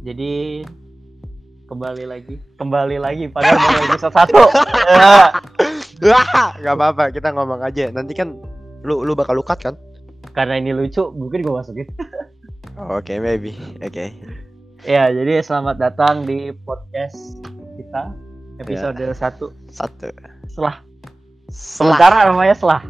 jadi kembali lagi, kembali lagi padahal baru episode satu. Ya, Wah, nggak apa-apa, kita ngomong aja. Nanti kan lu lu bakal lukat kan? Karena ini lucu, mungkin gue masukin. Oke, maybe. Oke. Ya, jadi selamat datang di podcast kita episode satu. Satu. Setelah Selah. sementara namanya setelah.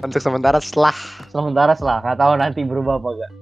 Untuk sementara selah. Sementara setelah, nggak tahu nanti berubah apa enggak.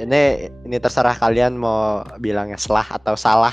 Ini ini terserah kalian mau bilangnya selah atau salah.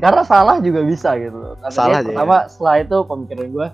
Karena salah juga bisa gitu. Karena Salah aja, pertama setelah itu pemikiran gue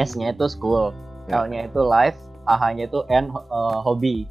S-nya itu school, Ya. L-nya itu life, A-nya itu N uh, hobi.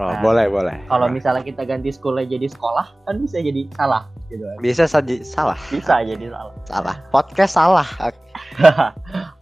Oh, Nah, boleh, boleh. Kalau misalnya kita ganti sekolah jadi sekolah, kan bisa jadi salah gitu bisa saja salah. Bisa jadi salah. Salah. Podcast salah. Oke.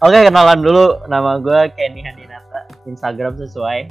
Oke, kenalan dulu. Nama gue Kenny Handinata. Instagram sesuai.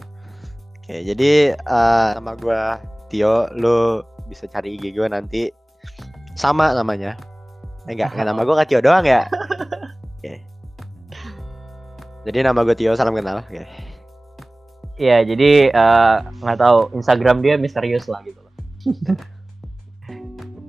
Oke, jadi eh, nama gua Tio, lu bisa cari IG gue nanti sama namanya. Eh, enggak, enggak nama kan Tio doang ya. Oke. Jadi nama gue Tio, salam kenal. Oke. Iya, jadi eh, nggak tahu Instagram dia misterius lah gitu.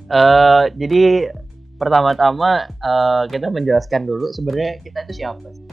Eh, jadi pertama-tama eh, kita menjelaskan dulu sebenarnya kita itu siapa sih?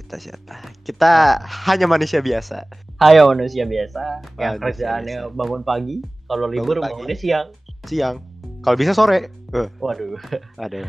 Kita siapa? Kita hanya manusia biasa. Hayo manusia biasa yang Manusia kerjaannya biasa. bangun pagi, kalau libur Bangun bangunnya siang. Siang. Kalau bisa sore. Eh, Waduh. ada.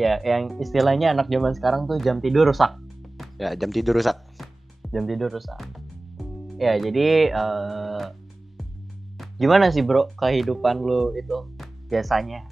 Ya, yang istilahnya anak zaman sekarang tuh jam tidur rusak. Ya, jam tidur rusak. Jam tidur rusak. Ya, jadi eh, gimana sih bro kehidupan lu itu biasanya?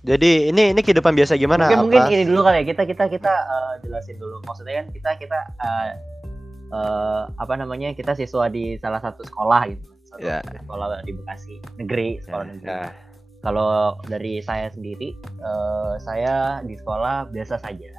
Jadi ini ini kehidupan biasa gimana? mungkin apa? mungkin ini dulu kali ya kita kita kita eh, jelasin dulu. Maksudnya kan kita kita eh, eh, apa namanya kita siswa di salah satu sekolah gitu. Satu Ya. Sekolah di Bekasi negeri sekolah negeri. Ya, Kalau dari saya sendiri, eh, saya di sekolah biasa saja,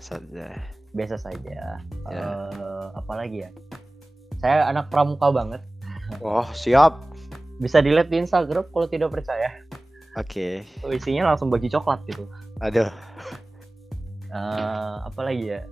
saja. biasa saja. Ya. Eh, apalagi ya? Saya anak pramuka banget. Oh, siap. Bisa dilihat di Instagram kalau tidak percaya. Oke. Isinya langsung bagi coklat gitu. Aduh. Eh, apalagi ya?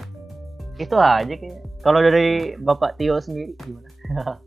Itu aja kayaknya. Kalau dari Bapak Tio sendiri gimana?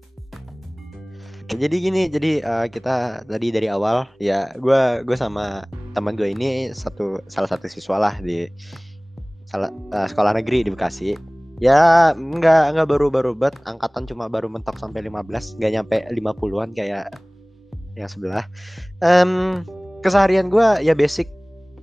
Oke, jadi gini, jadi eh, kita tadi dari awal ya gue gue sama teman gue ini satu salah satu siswa lah di salah eh, sekolah negeri di Bekasi. Ya nggak nggak baru-baru banget angkatan cuma baru mentok sampai 15 nggak nyampe 50-an kayak yang sebelah. Em, keseharian gue ya basic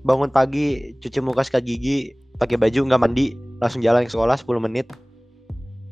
bangun pagi cuci muka sikat gigi pakai baju nggak mandi langsung jalan ke sekolah 10 menit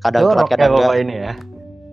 kadang telat Jorok ya kadang enggak Bapak ini ya.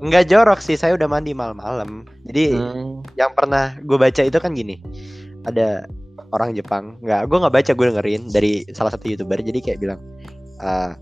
Enggak jorok sih, saya udah mandi malam-malam. Jadi Hmm. yang pernah gue baca itu kan gini, ada orang Jepang, nggak, gue nggak baca, gue dengerin dari salah satu youtuber. Jadi kayak bilang, "Ah,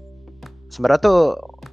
sebenarnya tuh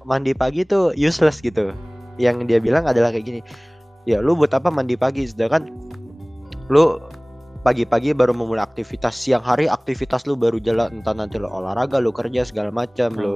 mandi pagi tuh useless gitu. Yang dia bilang adalah kayak gini, ya lu buat apa mandi pagi, sedangkan lu pagi-pagi baru memulai aktivitas siang hari aktivitas lu baru jalan entah nanti lu olahraga lu kerja segala macam Hmm. lu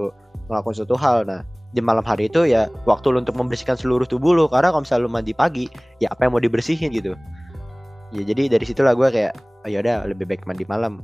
melakukan suatu hal nah di malam hari itu ya waktu lu untuk membersihkan seluruh tubuh lu karena kalau misalnya lu mandi pagi ya apa yang mau dibersihin gitu ya jadi dari situlah gue kayak oh, yaudah lebih baik mandi malam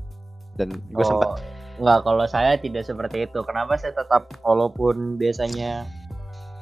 dan gue Oh, sempat Enggak, kalau saya tidak seperti itu. Kenapa saya tetap walaupun biasanya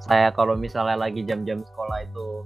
saya kalau misalnya lagi jam-jam sekolah itu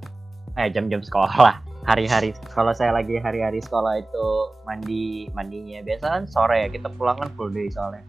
eh jam-jam sekolah hari-hari kalau saya lagi hari-hari sekolah itu mandi mandinya biasa kan sore ya kita pulang kan full day soalnya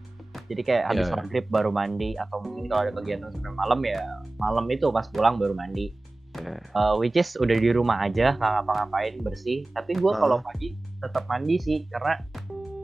jadi kayak habis Iya. maghrib baru mandi atau mungkin kalau ada kegiatan sampai malam ya malam itu pas pulang baru mandi Iya. Uh, which is udah di rumah aja nggak ngapa-ngapain bersih tapi gue Ah. kalau pagi tetap mandi sih karena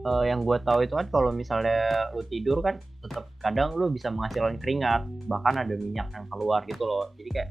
uh, yang gue tahu itu kan kalau misalnya lu tidur kan tetap kadang lu bisa menghasilkan keringat bahkan ada minyak yang keluar gitu loh jadi kayak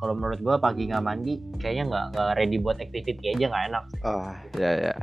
kalau menurut gue pagi nggak mandi kayaknya nggak nggak ready buat activity aja nggak enak. Sih oh ya ya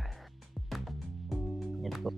gitu.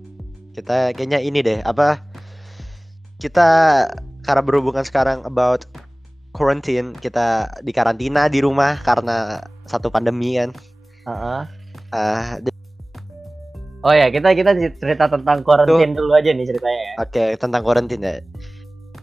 Kita kayaknya ini deh apa kita karena berhubungan sekarang about quarantine kita di karantina di rumah karena satu pandemi kan. Heeh. Ah, d- oh ya kita kita cerita tentang quarantine dulu aja nih ceritanya ya. Oke tentang quarantine ya.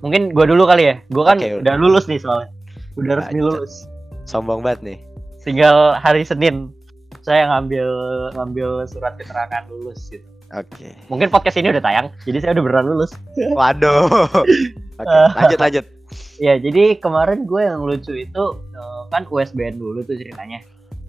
Mungkin gue dulu kali ya. Gue kan Oke. udah. lulus nih soalnya udah resmi lulus sombong banget nih tinggal hari Senin saya ngambil ngambil surat keterangan lulus gitu. oke Mungkin podcast ini udah tayang, jadi saya udah beneran lulus. waduh oke lanjut lanjut Ya, jadi kemarin gue yang lucu itu eh, kan USBN dulu tuh ceritanya.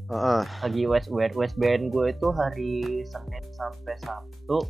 Heeh. lagi USBN USBN gue itu hari Senin sampai Sabtu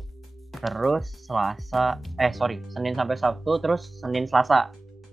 terus Selasa eh sorry Senin sampai Sabtu terus Senin Selasa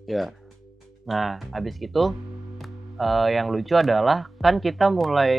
Ya. Nah habis itu eh, yang lucu adalah kan kita mulai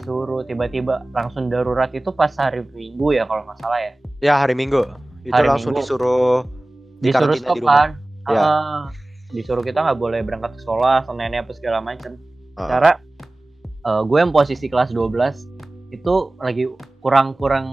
suruh tiba-tiba langsung darurat itu pas hari Minggu ya kalau nggak salah ya Ya hari Minggu. Itu Hari langsung Minggu. disuruh disuruh stop di kan Ya. Disuruh kita nggak boleh berangkat ke sekolah Seninnya apa segala macam Ah. cara eh, gue yang posisi kelas 12 itu lagi kurang-kurang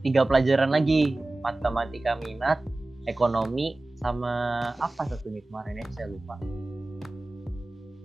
tiga pelajaran lagi matematika minat ekonomi sama apa satunya kemarin ya saya lupa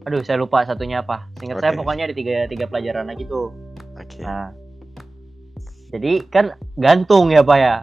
aduh saya lupa satunya apa singkat saya Oke. pokoknya ada tiga tiga pelajaran lagi tuh Oke. nah jadi kan gantung ya pak ya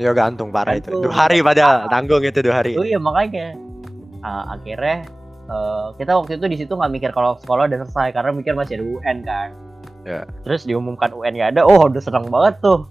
Ya gantung parah itu. Gantung. Dua hari padahal tanggung itu dua hari. Oh iya makanya Ah, akhirnya eh, kita waktu itu di situ nggak mikir kalau sekolah udah selesai karena mikir masih ada UN kan. Ya. Terus diumumkan UN nggak ada, oh udah senang banget tuh.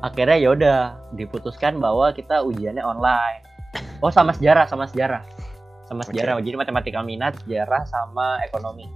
Akhirnya ya udah diputuskan bahwa kita ujiannya online. Oh sama sejarah, sama sejarah, sama sejarah. Jadi matematika minat, sejarah sama ekonomi.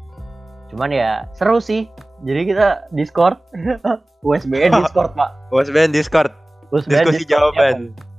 Cuman ya seru sih. Jadi kita Discord, USBN Discord pak. USBN Discord. USBN Diskusi Discord, ya, jawaban.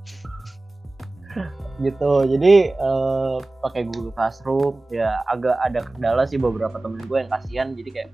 gitu jadi eh, pakai Google Classroom ya agak ada kendala sih beberapa temen gue yang kasihan jadi kayak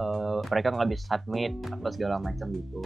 eh, mereka nggak bisa submit apa segala macam gitu.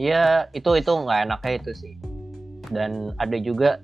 Iya itu itu nggak enaknya itu sih dan ada juga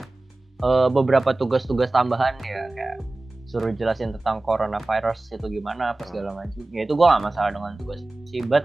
eh, beberapa tugas-tugas tambahan ya kayak suruh jelasin tentang coronavirus itu gimana apa segala macam ya itu gue nggak masalah dengan tugas sih but.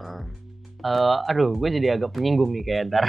Eh, aduh, gue jadi agak penyinggung nih kayak ntar.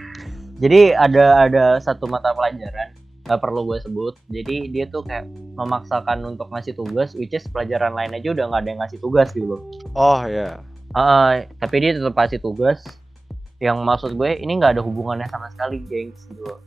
jadi ada ada satu mata pelajaran nggak perlu gue sebut. Jadi dia tuh kayak memaksakan untuk ngasih tugas, which is pelajaran lain aja udah nggak ada yang ngasih tugas gitu loh. Oh ya. Ah, tapi dia tetap kasih tugas. Yang maksud gue ini nggak ada hubungannya sama sekali, gengs gitu.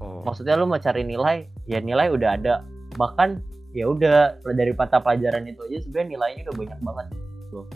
Oh. Maksudnya lu mau cari nilai, ya nilai udah ada. Bahkan ya udah dari mata pelajaran itu aja sebenarnya nilainya udah banyak banget loh.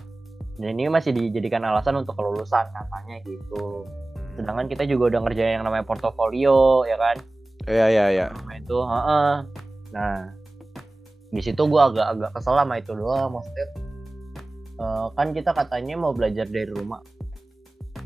Dan ini masih dijadikan alasan untuk kelulusan katanya gitu. Sedangkan kita juga udah ngerjain yang namanya portofolio ya kan. Iya iya iya. Itu, heeh. Nah, di situ gua agak-agak kesel sama itu doang maksudnya. eh, kan kita katanya mau belajar dari rumah.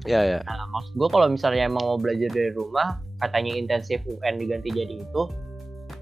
Iya iya. Nah, maksud gue kalau misalnya emang mau belajar dari rumah, katanya intensif UN diganti jadi itu,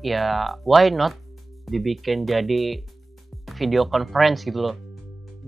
ya why not dibikin jadi video conference gitu loh.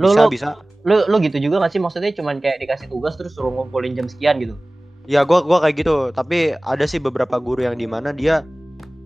Lu Bisa lu, bisa. lu lu gitu juga gak sih maksudnya cuman kayak dikasih tugas terus suruh ngumpulin jam sekian gitu. Ya gua gua kayak gitu, tapi ada sih beberapa guru yang di mana dia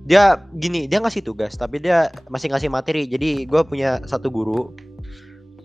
dia gini, dia ngasih tugas, tapi dia masih ngasih materi. Jadi gua punya satu guru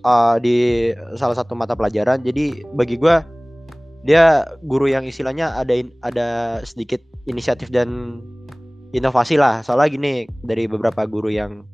uh, di salah satu mata pelajaran. Jadi bagi gua dia guru yang istilahnya ada in- ada sedikit inisiatif dan inovasi lah. Soalnya gini, dari beberapa guru yang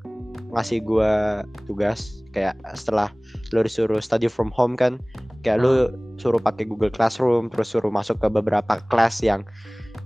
ngasih gua tugas kayak setelah lu disuruh study from home kan, kayak lu suruh pakai Google Classroom terus suruh masuk ke beberapa kelas yang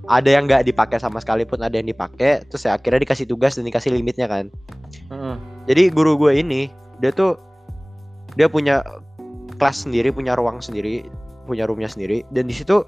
ada yang nggak dipakai sama sekali pun ada yang dipakai terus ya akhirnya dikasih tugas dan dikasih limitnya kan Heeh. jadi guru gue ini dia tuh dia punya kelas sendiri punya ruang sendiri punya roomnya sendiri. Dan di situ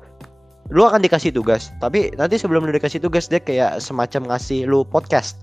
lu akan dikasih tugas. Tapi nanti sebelum lu dikasih tugas dia kayak semacam ngasih lu podcast.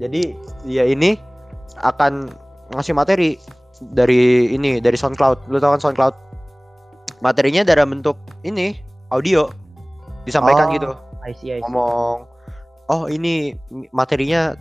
Jadi dia ini akan ngasih materi dari ini dari SoundCloud. Lu tau kan SoundCloud? Materinya dalam bentuk ini audio. Disampaikan Oh. gitu. I see, I see. ngomong oh ini materinya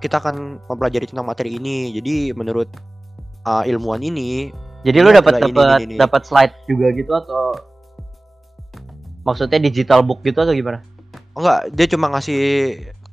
kita akan mempelajari tentang materi ini. Jadi menurut uh, ilmuwan ini Jadi lu Ini dapat ini, dapat ini. dapat slide juga gitu atau maksudnya digital book gitu atau gimana? oh enggak dia cuma ngasih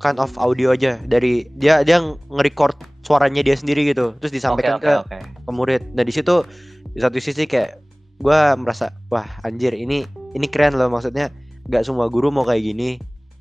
kind of audio aja dari dia dia nge-record suaranya dia sendiri gitu terus disampaikan ke, oke, oke. ke murid nah di situ di satu sisi kayak gua merasa wah anjir ini ini keren loh maksudnya nggak semua guru mau kayak gini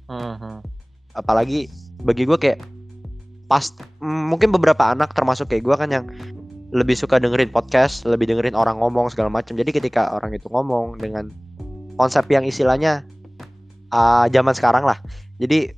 Mhm. apalagi bagi gue kayak pas mungkin beberapa anak termasuk kayak gue kan yang lebih suka dengerin podcast lebih dengerin orang ngomong segala macam jadi ketika orang itu ngomong dengan konsep yang istilahnya ah, zaman sekarang lah. Jadi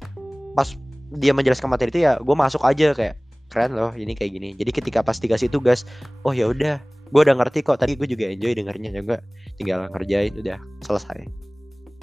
pas dia menjelaskan materi itu ya gue masuk aja kayak keren loh ini kayak gini. Jadi ketika pas dikasih tugas oh ya udah gue udah ngerti kok tadi gue juga enjoy dengernya juga tinggal ngerjain udah selesai.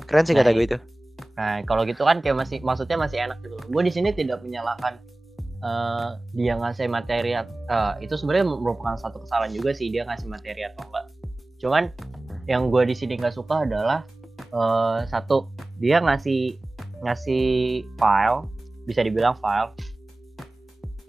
Keren sih kata Nah, gue itu. Nah, kalau gitu kan kayak masih maksudnya masih enak gitu. Gue di sini tidak menyalahkan eh, dia ngasih materi at- eh, itu sebenarnya merupakan satu kesalahan juga sih dia ngasih materi atau enggak. Cuman yang gue di sini nggak suka adalah eh, satu dia ngasih ngasih file bisa dibilang file.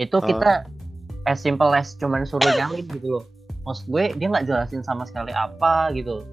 Itu kita as simple as cuman suruh nyalin gitu loh. Maksud gue dia nggak jelasin sama sekali apa gitu.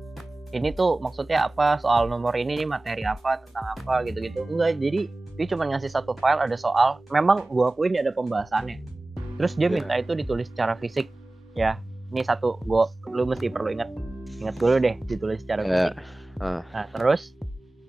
Ini tuh maksudnya apa soal nomor ini nih materi apa tentang apa gitu-gitu. Enggak jadi dia cuma ngasih satu file ada soal. Memang gua akuin ada pembahasannya. Terus dia Iya. minta itu ditulis secara fisik. Ya ini satu gua lu mesti perlu ingat. Ingat dulu deh ditulis secara Ya. fisik. Ah. nah terus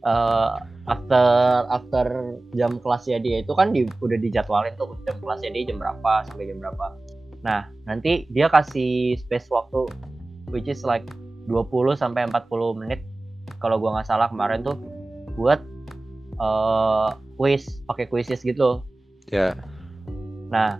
eh, after after jam kelasnya dia itu kan di, udah dijadwalin tuh jam kelasnya dia jam berapa sampai jam berapa. Nah nanti dia kasih space waktu which is like 20 sampai 40 menit. Kalau gua nggak salah kemarin tuh buat eh quiz pakai quizzes gitu Ya. Nah,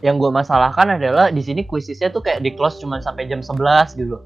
yang gue masalahkan adalah di sini quizesnya tuh kayak di close cuma sampai jam 11 gitu.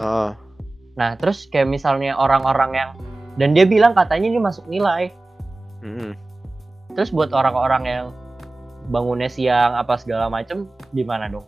Oh. Nah, terus kayak misalnya orang-orang yang dan dia bilang katanya ini masuk nilai. Mm-mm. Terus buat orang-orang yang bangunnya siang apa segala macem gimana dong?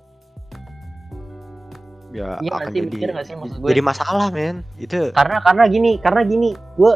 Ya Iya nggak akan jadi mikir nggak sih maksud gue? jadi masalah men itu Karena karena gini, karena gini, gue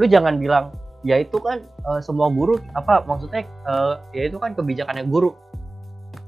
lu jangan bilang ya itu kan eh, semua guru apa maksudnya eh, ya itu kan kebijakannya guru.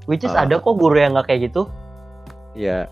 Which is Ah. ada kok guru yang nggak kayak gitu. ya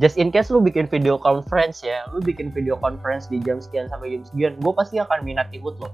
just in case lu bikin video conference ya lu bikin video conference di jam sekian sampai jam sekian gue pasti akan minat ikut lo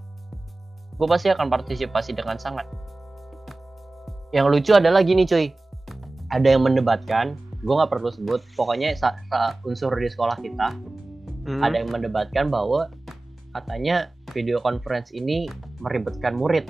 gue pasti akan partisipasi dengan sangat yang lucu adalah gini cuy ada yang mendebatkan gue nggak perlu sebut pokoknya sa- sa- unsur di sekolah kita Hmm. ada yang mendebatkan bahwa katanya video conference ini meribetkan murid.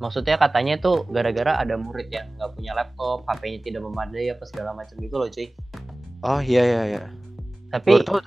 Maksudnya katanya tuh gara-gara ada murid yang nggak punya laptop HP-nya tidak memadai apa segala macam gitu loh cuy. Oh iya iya iya. Tapi tuh.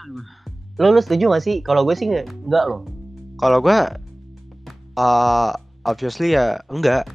lo lu setuju gak sih? Kalau gue sih nggak nggak loh. Kalau gua uh, obviously ya enggak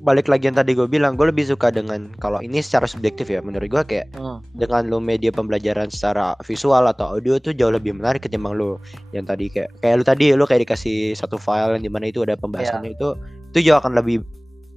balik lagi yang tadi gue bilang gue lebih suka dengan kalau ini secara subjektif ya menurut gua kayak dengan lo media pembelajaran secara visual atau audio tuh jauh lebih menarik ketimbang lo yang tadi kayak kayak lo tadi lo kayak dikasih satu file yang di mana itu ada pembahasannya itu itu jauh akan lebih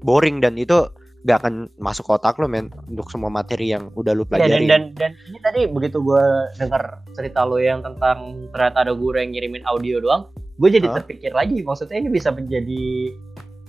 boring dan itu gak akan masuk otak lo men untuk semua materi yang udah lo Ya, dan, pelajari dan dan ini tadi begitu gue dengar cerita lo yang tentang ternyata ada guru yang ngirimin audio doang gue jadi Hah? terpikir lagi maksudnya ini bisa menjadi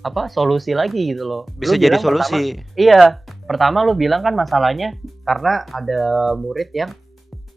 apa solusi lagi gitu loh Lu bisa jadi bilang pertama- solusi Iya, pertama lu bilang kan masalahnya karena ada murid yang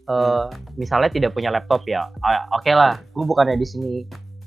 eh, misalnya tidak punya laptop ya. Ah, Oke lah, gue bukannya di sini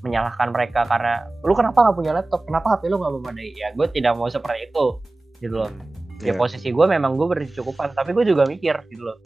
menyalahkan mereka karena lu kenapa nggak punya laptop? Kenapa HP lu nggak memadai? Ya, gue tidak mau seperti itu, gitu loh. Ya Iya. posisi gue memang gue berkecukupan, tapi gue juga mikir gitu loh.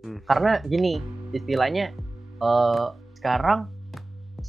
Hmm. Karena gini, istilahnya eh, sekarang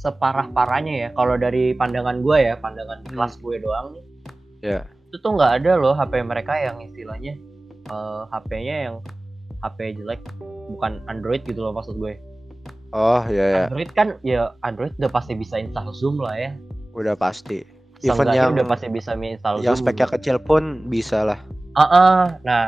separah parahnya ya. Kalau dari pandangan gue ya, pandangan Hmm. kelas gue doang nih ya itu tuh nggak ada loh HP mereka yang istilahnya eh, HP-nya yang HP jelek bukan Android gitu loh maksud gue oh ya ya Android kan ya Android udah pasti bisa install Zoom lah ya udah pasti even yang udah pasti bisa install yang Zoom speknya kecil pun bisa lah Ah, ah. nah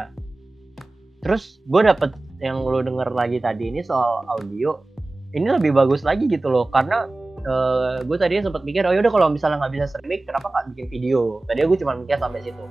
terus gue dapet yang lo denger lagi tadi ini soal audio ini lebih bagus lagi gitu loh karena eh, gue tadinya sempat mikir oh yaudah kalau misalnya nggak bisa streaming kenapa nggak bikin video? Tadi gue cuma mikir sampai situ.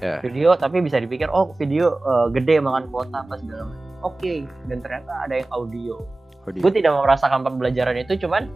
Ya. Video tapi bisa dipikir oh video eh, gede makan kuota apa segala macam. Oke dan ternyata ada yang audio. Audio. gue tidak merasakan pembelajaran itu cuman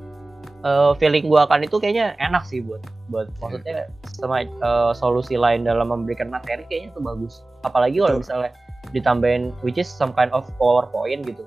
eh, feeling gue akan itu kayaknya enak sih buat buat maksudnya sama eh, solusi lain dalam memberikan materi kayaknya itu bagus. Apalagi kalau misalnya ditambahin which is some kind of powerpoint gitu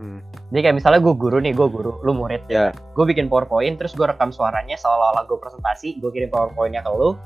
Hmm. jadi kayak misalnya gue guru nih gue guru lu murid Ya. gue bikin powerpoint terus gue rekam suaranya seolah-olah gue presentasi gue kirim powerpointnya ke lu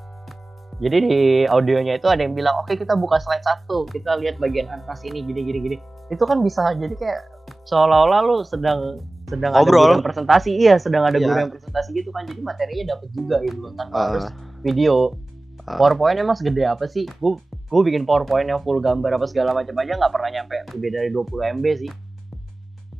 jadi di audionya itu ada yang bilang oke kita buka slide satu kita lihat bagian atas ini gini gini gini itu kan bisa jadi kayak seolah-olah lu sedang sedang ada Ngobrol. guru yang presentasi iya sedang ada Iya. guru yang presentasi gitu kan jadi materinya dapat juga gitu tanpa Ah. harus video Ah. powerpoint emang segede apa sih gue gue bikin powerpoint yang full gambar apa segala macam aja nggak pernah nyampe lebih dari 20 mb sih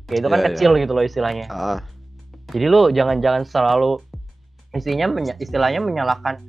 kayak itu kan Iya, iya. kecil gitu loh istilahnya. Ah, jadi lu jangan-jangan selalu istinya menya- istilahnya menyalahkan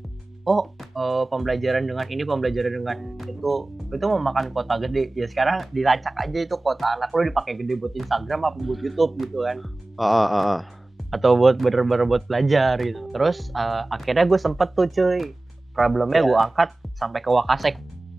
oh eh, pembelajaran dengan ini pembelajaran dengan itu itu memakan kuota gede. Ya sekarang dilacak aja itu kuota anak lu dipakai gede buat Instagram apa buat YouTube gitu kan. Ah, ah, ah. atau buat bener-bener buat belajar gitu. Terus uh, akhirnya gue sempet tuh cuy. Problemnya Iya. gue angkat sampai ke Wakasek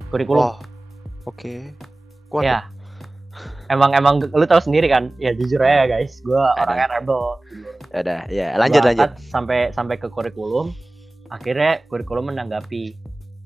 kurikulum. Oh, oke. Kuat ya emang emang lu tahu sendiri kan? Ya jujur aja guys. Gue orangnya rebel. Ya udah, ya lanjut Gua lanjut. sampai sampai ke kurikulum. Akhirnya kurikulum menanggapi.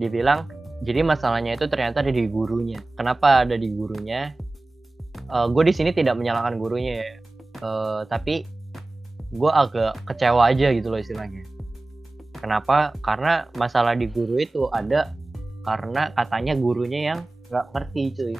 Dibilang jadi masalahnya itu ternyata ada di gurunya. Kenapa ada di gurunya? Gue di sini tidak menyalahkan gurunya ya. Eh, tapi gue agak kecewa aja gitu loh istilahnya. Kenapa? Karena masalah di guru itu ada karena katanya gurunya yang nggak ngerti cuy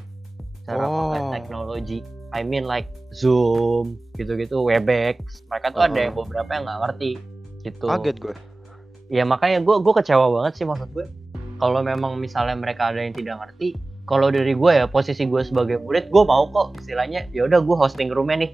cara pakai Oh. teknologi I mean like Zoom gitu-gitu Webex. Mereka tuh ada Uh-uh. yang beberapa yang nggak ngerti gitu. Kaget gue. ya makanya gue gue kecewa banget sih maksud gue. Kalau memang misalnya mereka ada yang tidak ngerti kalau dari gue ya posisi gue sebagai murid gue mau kok. Istilahnya ya udah gue hosting roomnya nih.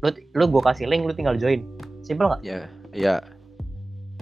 Lu lu gue kasih link lu tinggal join. Simple nggak? Ya, ya,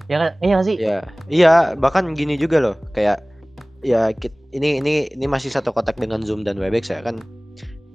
ya kan? Iya nggak sih? Ya. Iya, bahkan gini juga loh, kayak ya kit- ini ini ini masih satu kotak dengan Zoom dan Webex ya kan.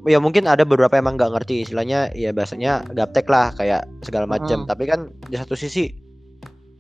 Ya mungkin ada beberapa emang nggak ngerti istilahnya ya bahasanya gaptek lah kayak segala macam. Mm. Tapi kan di satu sisi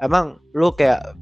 emang lu kayak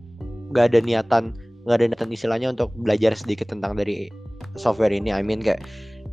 nggak ada niatan nggak ada niatan istilahnya untuk belajar sedikit tentang dari software ini. I mean kayak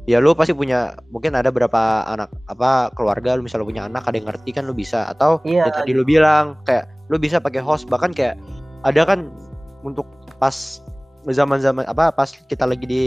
ya lu pasti punya mungkin ada berapa anak apa keluarga lu misalnya punya anak ada yang ngerti kan lu bisa atau Iya, ya tadi lu bilang kayak lu bisa pakai host bahkan kayak ada kan untuk pas zaman-zaman apa pas kita lagi di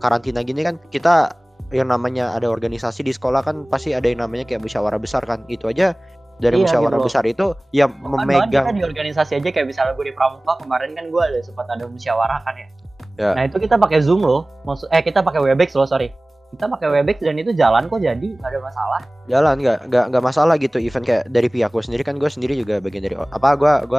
karantina gini kan kita yang namanya ada organisasi di sekolah kan pasti ada yang namanya kayak musyawarah besar kan itu aja dari Iya, musyawarah gitu besar itu yang Kan bahkan memegang kita di organisasi aja kayak misalnya gue di pramuka kemarin kan gue ada sempat ada musyawarah kan ya. Ya. Nah itu kita pakai zoom loh, maksud eh kita pakai webex loh sorry. Kita pakai webex dan itu jalan kok jadi nggak ada masalah. jalan nggak nggak nggak masalah gitu event kayak dari pihak gue sendiri kan gue sendiri juga bagian dari apa gue gue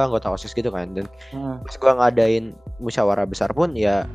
anggota osis gitu kan dan pas gue ngadain musyawarah besar pun ya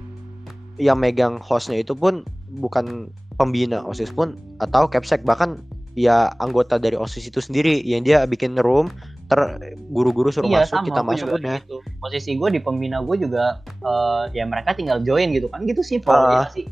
yang megang hostnya itu pun bukan pembina osis pun atau capsek bahkan ya anggota dari osis itu sendiri yang dia bikin room ter guru-guru suruh iya masuk sama, kita masuk udah gitu. Posisi gue di pembina gue juga eh, ya mereka tinggal join gitu kan gitu sih ya sih.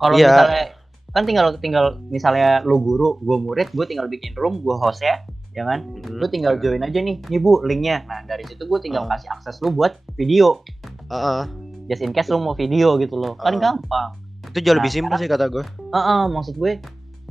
Kalau Iya. misalnya kan tinggal tinggal misalnya lu guru, gue murid, gue tinggal bikin room, gue host ya, ya kan? Hmm. Lu tinggal join aja nih, nih bu linknya. Nah dari situ gue tinggal Ah. kasih akses lu buat video. Heeh. Just in case lu mau video gitu loh, kan Ah. gampang. itu jauh lebih Nah, simpel sih kata gue Heeh, maksud gue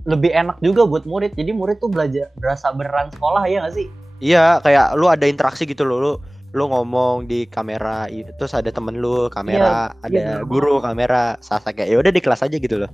lebih enak juga buat murid. Jadi murid tuh belajar berasa beneran sekolah ya nggak sih? iya kayak lu ada interaksi gitu loh lu lu ngomong di kamera i- terus ada temen lu kamera ada iya, bener guru kamera sasa kayak ya udah di kelas aja gitu loh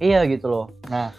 Iya gitu loh. Nah,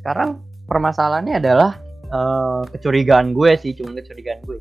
sekarang permasalahannya adalah eh, kecurigaan gue sih, cuma kecurigaan gue.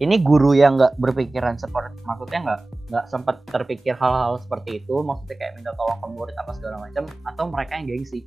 Ini guru yang nggak berpikiran seperti, maksudnya nggak nggak sempat terpikir hal-hal seperti itu, maksudnya kayak minta tolong ke murid apa segala macam, atau mereka yang gengsi.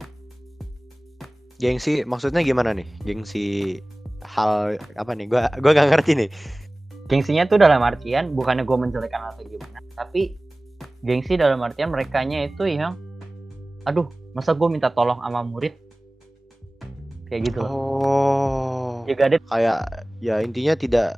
gengsi maksudnya gimana nih gengsi hal apa nih gua gua gak ngerti nih Gengsinya tuh dalam artian bukannya gue menjelekkan atau gimana, tapi gengsi dalam artian merekanya itu yang, aduh, masa gue minta tolong sama murid, kayak gitu loh. oh. Juga ada kayak ya intinya tidak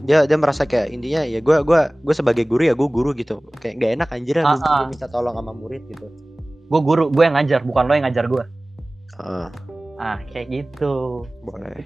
dia dia merasa kayak intinya ya gua gua gue sebagai guru ya gue guru gitu. Kayak gak enak anjir Ah, minta, ah. minta tolong sama murid gitu. Gue guru, gue yang ngajar, bukan lo yang ngajar gue. Heeh, Ah, kayak gitu. boleh.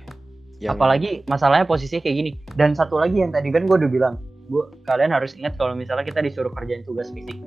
Yang apalagi masalahnya posisinya kayak gini. Dan satu lagi yang tadi kan gue udah bilang gue kalian harus ingat kalau misalnya kita disuruh kerjain tugas fisik.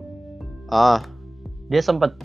Ah. Dia sempet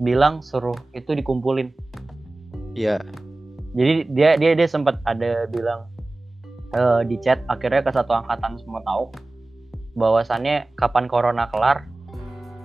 bilang suruh itu dikumpulin. Iya. Jadi dia dia dia sempat ada bilang eh, di chat akhirnya ke satu angkatan semua tahu bahwasannya kapan corona kelar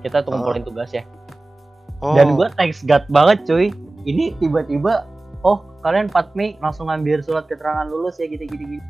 kita tuh kumpulin tugas ya. Oh. dan gue thanks God banget cuy. Ini tiba-tiba oh kalian 4 Mei langsung ngambil surat keterangan lulus ya gitu gitu gitu.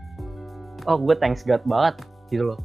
Oh gue thanks God banget gitu loh.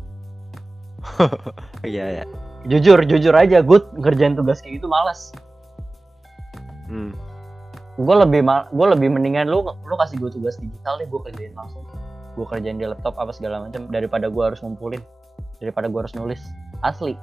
Iya ya jujur jujur aja gue ngerjain tugas kayak gitu malas hmm. gue lebih gue lebih mendingan lu lu kasih gue tugas digital deh gue kerjain langsung. Gue kerjain di laptop apa segala macam daripada gue harus ngumpulin daripada gue harus nulis. Asli.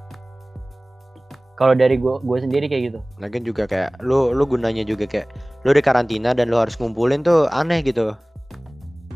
Kalau dari gue gue sendiri kayak gitu. Lagian juga kayak lu lu gunanya juga kayak lu di karantina dan lu harus ngumpulin tuh aneh gitu.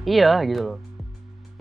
Iya gitu loh.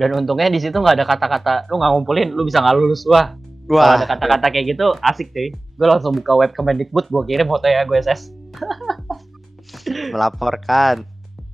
Dan untungnya di situ nggak ada kata-kata lu nggak ngumpulin lu bisa nggak lulus. Wah. Kalau ada kata-kata kayak gitu asik cuy. Gue langsung buka web Kemendikbud gue kirim foto ya gue SS melaporkan.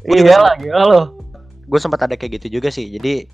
Gua iya. juga lah gila lo gue sempat ada kayak gitu juga sih. Jadi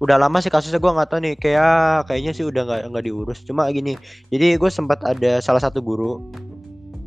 udah lama sih kasusnya gue nggak tahu nih. Kayak kayaknya sih udah nggak nggak diurus. Cuma gini jadi gue sempat ada salah satu guru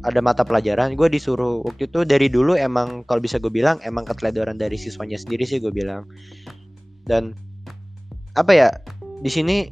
ada mata pelajaran. Gue disuruh waktu itu dari dulu emang kalau bisa gue bilang emang keteledoran dari siswanya sendiri sih gue bilang. Dan apa ya di sini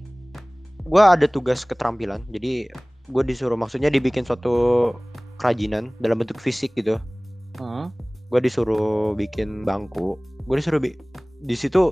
gue ada tugas keterampilan. Jadi gue disuruh maksudnya dibikin suatu kerajinan dalam bentuk fisik gitu. Hmm. gue disuruh bikin bangku. Gue disuruh bi- di situ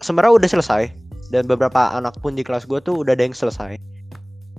sebenarnya udah selesai dan beberapa anak pun di kelas gue tuh udah ada yang selesai.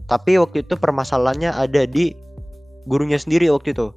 Tapi waktu itu permasalahannya ada di gurunya sendiri waktu itu.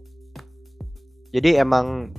Jadi emang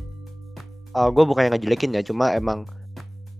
gue bukan yang ngejelekin ya cuma emang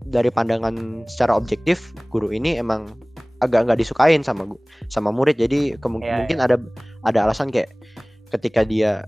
dari pandangan secara objektif guru ini emang agak nggak disukain sama sama murid. Jadi Iya, mungkin ada ada alasan kayak ketika dia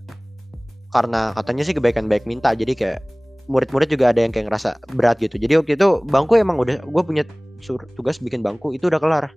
karena katanya sih kebaikan baik minta jadi kayak murid-murid juga ada yang kayak ngerasa berat gitu. Jadi waktu itu bangku emang udah gue punya sur- tugas bikin bangku itu udah kelar.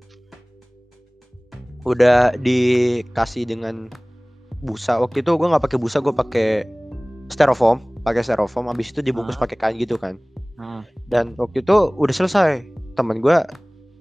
Udah dikasih dengan busa. Waktu itu gue nggak pakai busa gue pakai styrofoam pakai styrofoam habis itu dibungkus Ah. pakai kain gitu kan. Hmm. dan waktu itu udah selesai. Temen gue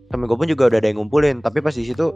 temen gue pun juga udah ada yang ngumpulin tapi pas di situ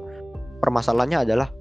permasalahannya adalah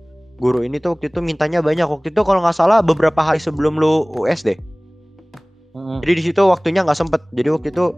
guru ini tuh waktu itu mintanya banyak. Waktu itu kalau nggak salah beberapa hari sebelum lu US deh Hmm. jadi di situ waktunya nggak sempet. Jadi waktu itu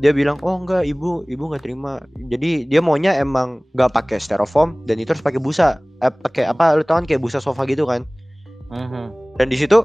dia bilang oh enggak ibu ibu nggak terima. Jadi dia maunya emang nggak pakai styrofoam dan itu harus pakai busa. Eh, pakai apa lu tau kan kayak busa sofa gitu kan? Hmm. dan di situ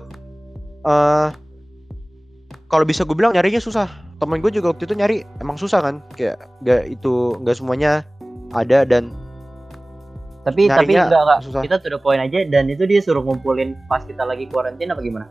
eh kalau bisa gue bilang nyarinya susah. Temen gue juga waktu itu nyari emang susah kan? Kayak gak itu nggak semuanya ada dan Tapi tapi Nyarinya enggak enggak. susah. Kita the point aja dan itu dia suruh ngumpulin pas kita lagi kuarantin apa gimana?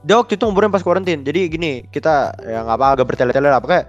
dia waktu itu umurnya pas karantin jadi gini kita ya nggak apa agak bertele-tele lah. Pokoknya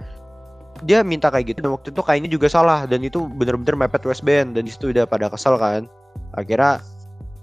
dia minta kayak gitu. Dan waktu itu kayaknya juga salah. Dan itu bener-bener mepet Westband dan di situ udah pada kesel kan. Akhirnya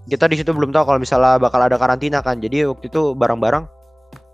kita di situ belum tahu kalau misalnya bakal ada karantina kan. Jadi waktu itu barang-barang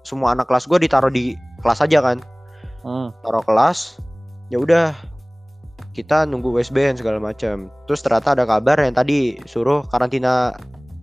semua anak kelas gue ditaruh di kelas aja kan. Hmm. taruh kelas ya udah kita nunggu Westband segala macam terus ternyata ada kabar yang tadi suruh karantina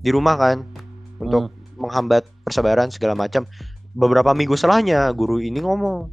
di rumah kan untuk menghambat persebaran segala macam beberapa minggu setelahnya guru ini ngomong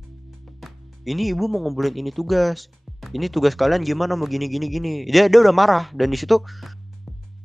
ini ibu mau ngumpulin ini tugas. Ini tugas kalian gimana mau gini gini gini. Dia dia udah marah dan di situ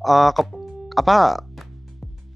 eh, ke- apa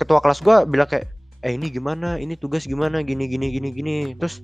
ketua kelas gua bilang kayak eh ini gimana? Ini tugas gimana? Gini gini gini gini. Terus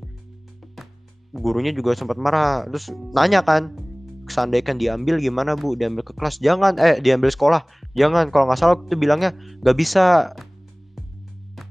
gurunya juga sempat marah. Terus nanya kan seandainya diambil gimana bu? Diambil ke kelas? Jangan. Eh diambil sekolah? Jangan. Kalau nggak salah itu bilangnya nggak bisa.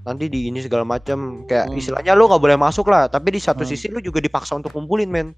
Nanti di ini segala macam. Kayak Hmm. istilahnya lu nggak boleh masuk lah. Tapi di satu Hmm. sisi lu juga dipaksa untuk kumpulin men.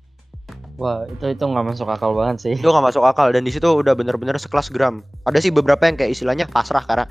Wah, itu itu nggak masuk akal banget sih. itu nggak masuk akal. Dan di situ udah bener-bener sekelas gram. Ada sih beberapa yang kayak istilahnya pasrah karena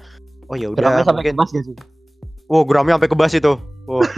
oh ya udah Gramnya sampai mungkin kebas gak sih? oh gramnya sampai kebas itu. Oh.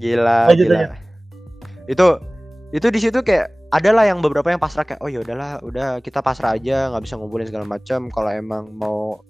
gila Lanjut, gila. lanjut. itu itu di situ kayak adalah yang beberapa yang pasrah kayak oh ya udahlah udah kita pasrah aja nggak bisa ngumpulin segala macam kalau emang mau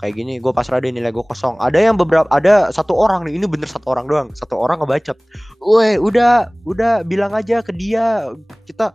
kayak gini gue pasrah deh nilai gue kosong. Ada yang beberapa ada satu orang nih ini bener satu orang doang satu orang ngebacot. Weh udah udah bilang aja ke dia kita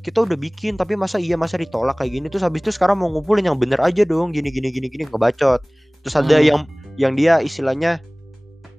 kita udah bikin tapi masa iya masa ditolak kayak gini? Terus habis itu sekarang mau ngumpulin yang bener aja dong gini gini gini gini ngebacot. Terus ada Hmm. yang yang dia istilahnya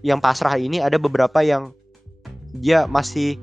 yang pasrah ini ada beberapa yang dia masih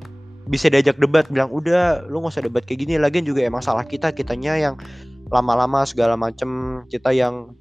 bisa diajak debat bilang udah lu nggak usah debat kayak gini. Lagian juga emang salah kita kitanya yang lama-lama segala macem kita yang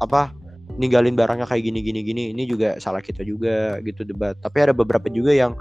apa ninggalin barangnya kayak gini gini gini. Ini juga salah kita juga gitu debat. Tapi ada beberapa juga yang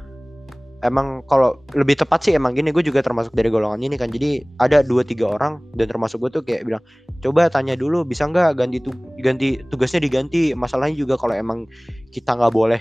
emang kalau lebih tepat sih emang gini gue juga termasuk dari golongan ini kan. Jadi ada dua tiga orang dan termasuk gue tuh kayak bilang coba tanya dulu bisa nggak ganti tu ganti tugasnya diganti? Masalahnya juga kalau emang kita nggak boleh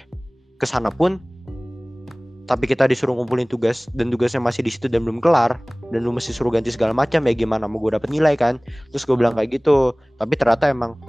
ke sana pun tapi kita disuruh ngumpulin tugas dan tugasnya masih di situ dan belum kelar dan lu mesti suruh ganti segala macam ya gimana? Mau gue dapet nilai kan? Terus gue bilang kayak gitu. Tapi ternyata emang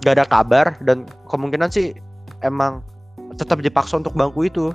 gak ada kabar dan kemungkinan sih emang tetap dipaksa untuk bangku itu.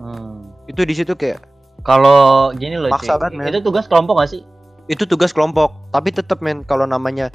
Hmm. itu di situ kayak Kalau gini loh, Maksa Cik, banget, itu tugas kelompok gak sih? itu tugas kelompok. Tapi tetap men kalau namanya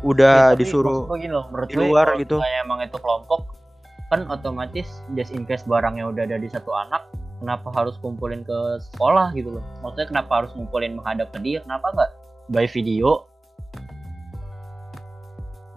udah Ya, disuruh gini loh, menurut di gue luar gitu. misalnya emang itu kelompok kan otomatis just in case barangnya udah ada di satu anak kenapa harus kumpulin ke sekolah gitu loh maksudnya kenapa harus ngumpulin menghadap ke dia kenapa nggak by video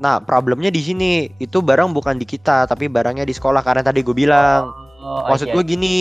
nah problemnya di sini itu barang bukan di kita tapi barangnya di sekolah karena tadi gue bilang Oh, Maksud iya. gue gini,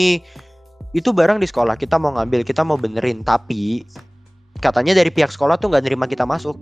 itu barang di sekolah kita mau ngambil, kita mau benerin, tapi katanya dari pihak sekolah tuh nggak nerima kita masuk.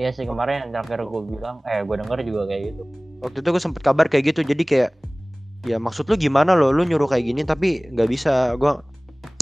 Iya sih kemarin yang terakhir gue bilang, eh gue denger juga kayak gitu. Waktu itu gue sempet kabar kayak gitu, jadi kayak ya maksud lu gimana lo, lu nyuruh kayak gini tapi nggak bisa. Gua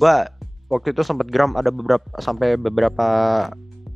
gua waktu itu sempet gram ada beberapa sampai beberapa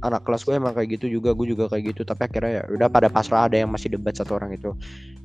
anak kelas gue emang kayak gitu juga, gue juga kayak gitu. Tapi akhirnya ya udah pada pasrah ada yang masih debat satu orang itu.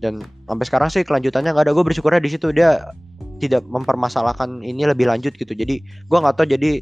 Dan sampai sekarang sih kelanjutannya nggak ada. Gue bersyukurnya di situ dia tidak mempermasalahkan ini lebih lanjut gitu. Jadi gua nggak tahu jadi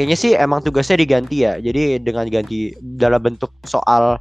kayaknya sih emang tugasnya diganti ya. Jadi dengan ganti dalam bentuk soal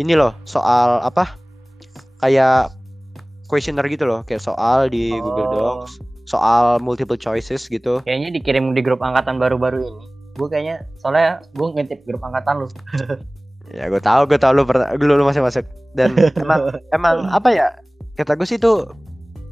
ini loh, soal apa? Kayak questionnaire gitu loh, kayak soal di Google Oh. Docs, soal multiple choices gitu. Kayaknya dikirim di grup angkatan baru-baru ini. Gue kayaknya soalnya gue ngintip grup angkatan lu. Ya gue tahu, gue tahu lu pernah lu, lu masih masuk. Dan emang emang apa ya? Kata gue sih itu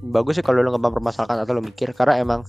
bagus sih kalau lu nggak mempermasalahkan atau lu mikir karena emang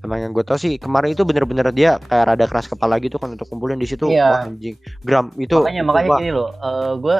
emang yang gue tau sih kemarin itu bener-bener dia kayak rada keras kepala gitu kan untuk kumpulin di situ Iya. wah anjing gram itu makanya itu makanya gua- gini loh, gue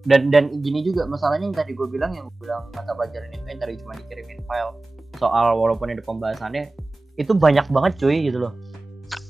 dan dan gini juga masalahnya yang tadi gue bilang yang gue bilang mata pelajaran itu yang tadi cuma dikirimin file soal walaupun ada pembahasannya itu banyak banget cuy gitu loh.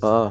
oh,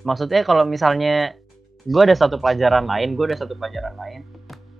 Maksudnya kalau misalnya gue ada satu pelajaran lain, gue ada satu pelajaran lain.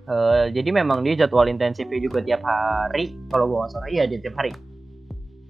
eh, jadi memang dia jadwal intensifnya juga tiap hari. Kalau gue nggak salah, iya dia tiap hari.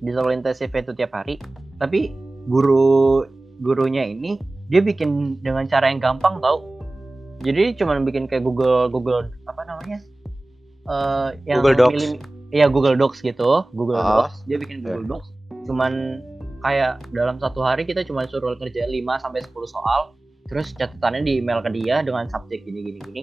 Jadwal intensifnya itu tiap hari. Tapi guru gurunya ini dia bikin dengan cara yang gampang tau. Jadi cuma bikin kayak Google Google apa namanya? Eh yang Google Docs. Iya Google Docs gitu, Google Ah. Docs. Dia bikin Google Docs. Cuman kayak dalam satu hari kita cuma suruh kerja 5 sampai 10 soal. Terus catatannya di email ke dia dengan subjek gini gini gini.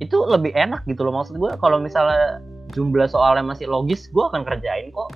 Itu lebih enak gitu loh maksud gue kalau misalnya jumlah soalnya masih logis, gue akan kerjain kok.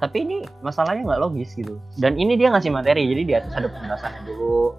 Tapi ini masalahnya nggak logis gitu. Dan ini dia ngasih materi, jadi di atas ada penjelasannya dulu,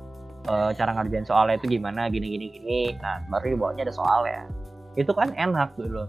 eh, cara ngerjain soalnya itu gimana, gini gini gini. Nah, baru di bawahnya ada soalnya. Itu kan enak gitu loh.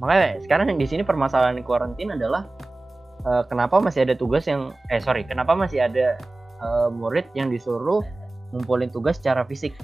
Makanya sekarang di sini permasalahan kuarantin adalah eh, kenapa masih ada tugas yang eh sorry, kenapa masih ada eh, murid yang disuruh ngumpulin tugas secara fisik.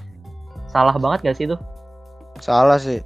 Salah banget gak sih itu? salah sih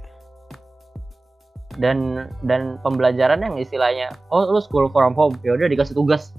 Dan dan pembelajaran yang istilahnya oh lu school from home, ya udah dikasih tugas.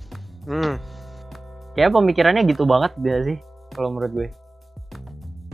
hmm. Kayak pemikirannya gitu banget gak sih kalau menurut gue.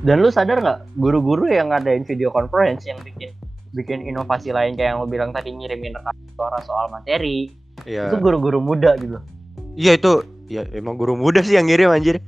Dan lu sadar nggak guru-guru yang ngadain video conference yang bikin bikin inovasi lain kayak yang lu bilang tadi ngirimin rekaman suara soal materi Iya. itu guru-guru muda gitu Iya itu ya emang guru muda sih yang ngirim anjir.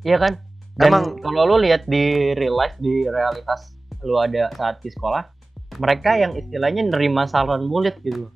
Iya kan? Dan Emang- kalau lu lihat di real life di realitas lu ada saat di sekolah, mereka yang istilahnya nerima saran murid gitu.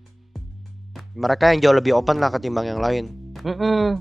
Mereka yang jauh lebih open lah ketimbang yang lain. Mm-mm.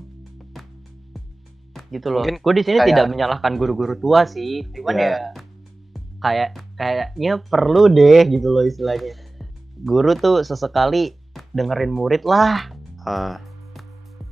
Gitu loh. Gue di sini kayak- tidak menyalahkan guru-guru tua sih, cuman Iya. ya kayak kayaknya perlu deh gitu loh istilahnya. Guru tuh sesekali dengerin murid lah. Ah.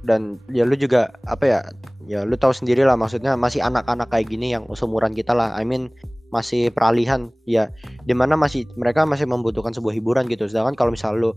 Dan ya lu juga apa ya? Ya lu tahu sendiri lah maksudnya masih anak-anak kayak gini yang seumuran kita lah. I mean masih peralihan ya di mana masih mereka masih membutuhkan sebuah hiburan gitu. Sedangkan kalau misal lu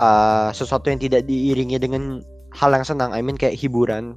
uh, sesuatu yang tidak diiringi dengan hal yang senang, I mean kayak hiburan.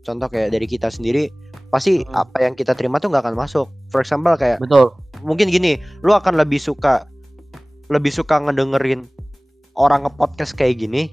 Contoh kayak dari kita sendiri pasti Hmm. apa yang kita terima tuh nggak akan masuk. For example kayak Betul. mungkin gini, lu akan lebih suka lebih suka ngedengerin orang nge-podcast kayak gini.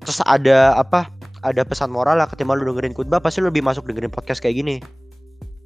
Terus ada apa? Ada pesan moral lah ketimbang lu dengerin khotbah pasti lu lebih masuk dengerin podcast kayak gini.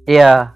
Iya,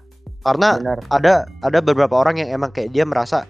Karena benar. ada ada beberapa orang yang emang kayak dia merasa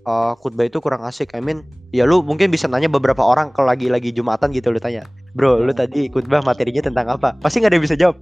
eh khutbah itu kurang asik. I mean, ya lu mungkin bisa nanya beberapa orang kalau lagi-lagi Jumatan gitu lu tanya. Bro, lu Hmm. tadi khutbah materinya tentang apa? Pasti nggak ada yang bisa jawab.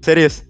Serius.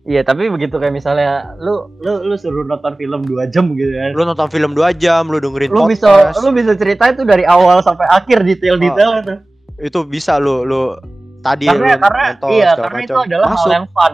Iya, tapi begitu kayak misalnya lu lu lu suruh nonton film 2 jam gitu kan. Lu nonton film 2 jam, lu dengerin lu bisa podcast. lu bisa cerita itu dari awal sampai akhir detail-detail itu. itu bisa lu lu tadi Karena lu karena nonton iya karena itu macam. adalah Masuk. hal yang fun.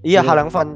iya Iya. hal yang fun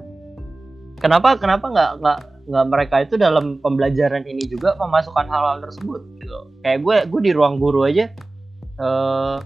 Kenapa kenapa nggak nggak nggak mereka itu dalam pembelajaran ini juga memasukkan hal-hal tersebut gitu. Kayak gue gue di ruang guru aja eh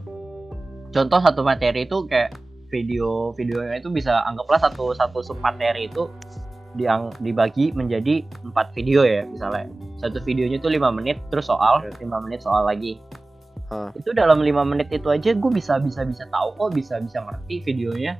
contoh satu materi itu kayak video videonya itu bisa anggaplah satu satu sub materi itu diang, dibagi menjadi empat video ya misalnya satu videonya itu lima menit terus soal lima menit soal lagi Hah. itu dalam lima menit itu aja gue bisa bisa bisa tahu kok bisa bisa ngerti videonya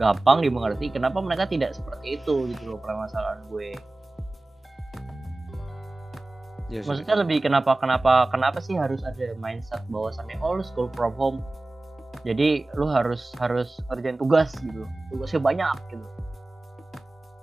gampang dimengerti kenapa mereka tidak seperti itu gitu loh permasalahan gue. Ya, maksudnya lebih kenapa kenapa kenapa sih harus ada mindset bahwasannya oh lu school from home jadi lu harus harus kerjain tugas gitu tugasnya banyak gitu.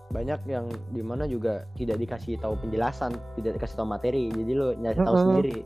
Banyak yang di mana juga tidak dikasih tahu penjelasan tidak dikasih tahu materi jadi lu nyari tahu Mm-mm. sendiri.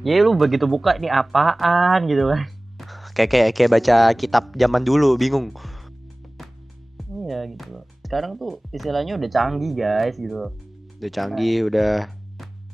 Jadi lu begitu buka ini apaan? gitu kan kayak kayak kayak baca kitab zaman dulu bingung. Iya gitu loh. Sekarang tuh istilahnya udah canggih guys gitu loh. Udah canggih udah.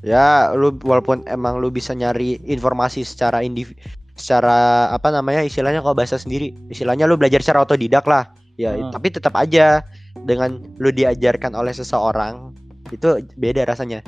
Ya lu walaupun emang lu bisa nyari informasi secara indiv secara apa namanya istilahnya kalau bahasa sendiri istilahnya lu belajar secara otodidak lah. Ya Hmm. tapi tetap aja dengan lu diajarkan oleh seseorang itu beda rasanya.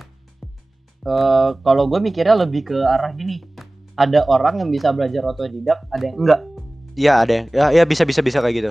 Eh, kalau gue mikirnya lebih ke arah gini ada orang yang bisa belajar otodidak ada yang enggak? Iya ada yang ya, ya bisa bisa bisa kayak gitu.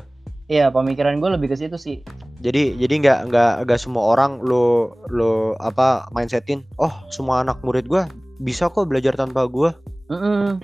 Iya pemikiran gue lebih ke situ sih. Jadi jadi nggak nggak nggak semua orang lu lu apa mindsetin oh semua anak murid gua bisa kok belajar tanpa gua. Mm-mm.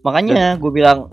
Makanya gue bilang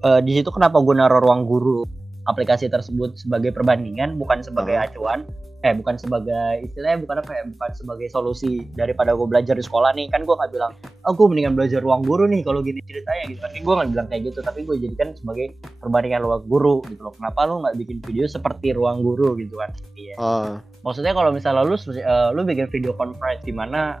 eh, di situ kenapa gue naruh ruang guru aplikasi tersebut sebagai perbandingan bukan sebagai acuan eh bukan sebagai istilahnya bukan apa ya bukan sebagai solusi daripada gue belajar di sekolah nih. Kan gue nggak bilang oh gue mendingan belajar ruang guru nih kalau gini ceritanya gitu. Tapi gue nggak bilang kayak gitu tapi gue jadikan sebagai perbandingan ruang guru gitu loh. Kenapa lu nggak bikin video seperti ruang guru gitu kan? Iya. Oh maksudnya kalau misalnya lu eh, lu bikin video conference di mana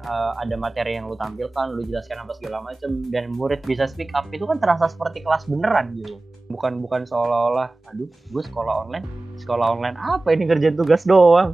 eh, ada materi yang lu tampilkan, lu jelaskan apa segala macam dan murid bisa speak up itu kan terasa seperti kelas beneran gitu. Bukan bukan seolah-olah aduh, gue sekolah online, sekolah online apa ini kerjaan tugas doang.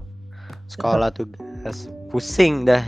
Sekolah tugas pusing dah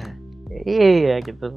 Iya gitu.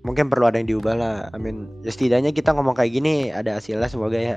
mungkin perlu ada yang diubah lah amin ya setidaknya kita ngomong kayak gini ada hasilnya semoga ya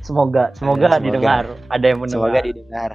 Semoga semoga, semoga. didengar, ada yang mendengar. semoga didengar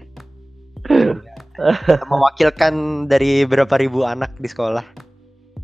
mewakilkan dari berapa ribu anak di sekolah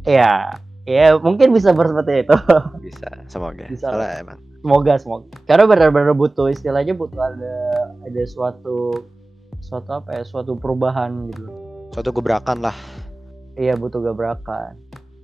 Iya. Ya, mungkin bisa seperti itu. bisa semoga Bisa. Soalnya emang semoga semoga karena benar-benar butuh istilahnya butuh ada ada suatu suatu apa ya suatu perubahan gitu. Suatu gebrakan lah. Iya butuh gebrakan.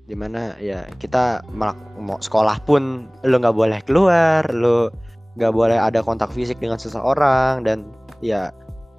Di mana ya kita melak- mau sekolah pun lu nggak boleh keluar lu nggak boleh ada kontak fisik dengan seseorang dan ya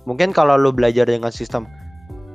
mungkin kalau lu belajar dengan sistem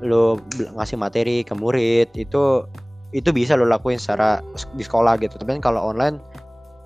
lu bel- ngasih materi ke murid itu itu bisa lu lakuin secara di sekolah gitu. Tapi kan kalau online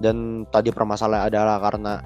dan tadi permasalahan adalah karena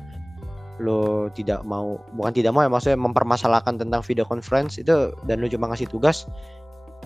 lu tidak mau bukan tidak mau ya maksudnya mempermasalahkan tentang video conference itu dan lu cuma ngasih tugas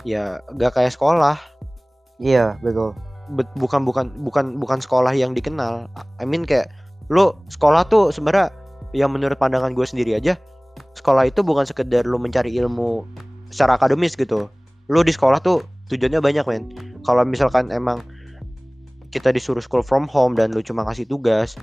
ya gak kayak sekolah iya betul bet- bukan bukan bukan bukan sekolah yang dikenal. I mean kayak lu sekolah tuh sebenarnya yang menurut pandangan gue sendiri aja sekolah itu bukan sekedar lu mencari ilmu secara akademis gitu. Lu di sekolah tuh tujuannya banyak men. Kalau misalkan emang kita disuruh school from home dan lu cuma ngasih tugas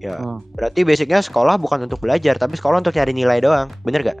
ya. Hmm. berarti basicnya sekolah bukan untuk belajar tapi sekolah untuk nyari nilai doang. Bener gak?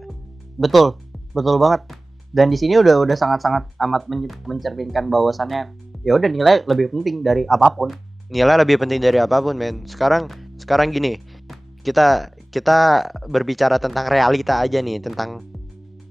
betul. Betul banget. Dan di sini udah udah sangat-sangat amat men- mencerminkan bahwasannya ya udah nilai lebih penting dari apa pun. Nilai lebih penting dari apa pun men. Sekarang sekarang gini. Kita kita berbicara tentang realita aja nih tentang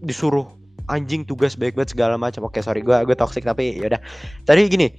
disuruh anjing tugas baik banget segala macam. Oke sorry gue gue toxic tapi yaudah tadi gini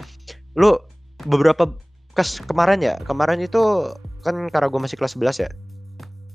lu beberapa kes kemarin ya? Kemarin itu kan karena gue masih kelas 11 ya?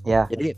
Ya. jadi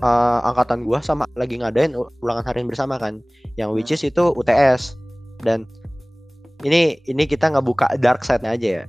eh, angkatan gua sama lagi ngadain ulangan harian bersama kan? Yang which is itu UTS dan ini ini kita nggak buka dark side-nya aja ya?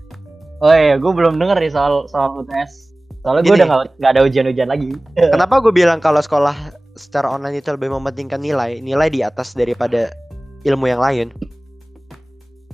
Oh iya gue belum denger nih soal soal UTS soalnya gue udah nggak nggak ada ujian-ujian lagi. Kenapa gue bilang kalau sekolah secara online itu lebih mementingkan nilai, nilai di atas daripada ilmu yang lain?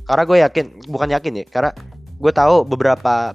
Karena gue yakin, bukan yakin ya, karena gue tahu beberapa,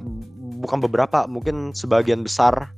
bukan beberapa, mungkin sebagian besar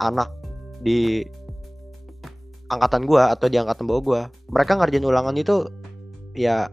anak di angkatan gue atau di angkatan bawah gue, mereka ngerjain ulangan itu ya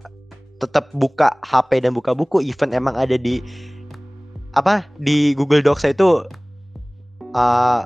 tetap buka HP dan buka buku, even emang ada di apa di Google Docs itu uh,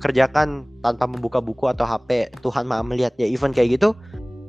kerjakan tanpa membuka buku atau HP Tuhan maha melihat ya event kayak gitu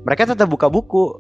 mereka tetap buka buku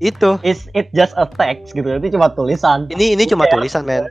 itu. Is it just a text gitu. Itu cuma tulisan. Ini ini cuma Iya. tulisan men.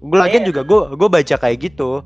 Gue lagian Iya. juga gue gue baca kayak gitu.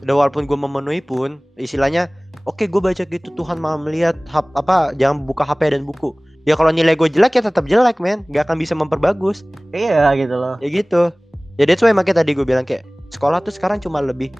Udah walaupun gue memenuhi pun istilahnya oke gue baca gitu Tuhan maha melihat hap- apa jangan buka HP dan buku. Ya kalau nilai gue jelek ya tetap jelek men. Nggak akan bisa memperbagus. Iya gitu loh. Ya gitu. Ya that's why makanya tadi gue bilang kayak sekolah tuh sekarang cuma lebih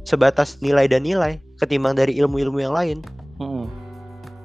sebatas nilai dan nilai ketimbang dari ilmu-ilmu yang lain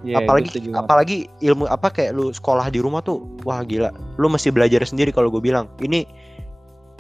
Iya, apalagi gitu juga. apalagi ilmu apa kayak lu sekolah di rumah tuh wah gila. Lu mesti belajar sendiri kalau gue bilang ini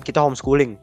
kita homeschooling.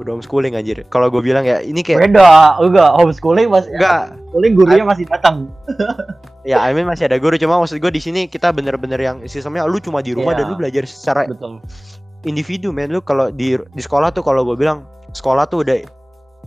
Udah homeschooling anjir. Kalau gue bilang ya ini kayak beda enggak homeschooling masih enggak. homeschooling gurunya masih datang. Ya I mean masih ada guru cuma maksud gue di sini kita bener-bener yang sistemnya lu cuma di rumah Iya. dan lu belajar secara betul. individu men lu kalau di di sekolah tuh kalau gue bilang sekolah tuh udah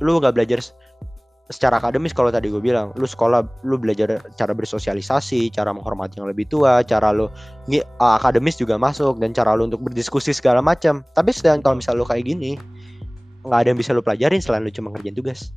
lu nggak belajar secara akademis kalau tadi gue bilang lu sekolah lu belajar cara bersosialisasi cara menghormati yang lebih tua cara lu ngi- uh, akademis juga masuk dan cara lu untuk berdiskusi segala macam. Tapi sedang kalau misal lu kayak gini nggak ada yang bisa lu pelajarin selain lu cuma ngerjain tugas.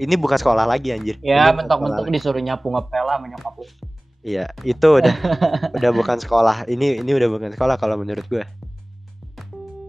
Ini bukan sekolah lagi anjir. Ya mentok-mentok disuruh nyapu ngepel sama nyokap lu. lagi. iya itu udah udah bukan sekolah. Ini ini udah bukan sekolah kalau menurut gue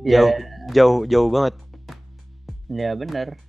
ya jauh jauh jauh banget. Ya bener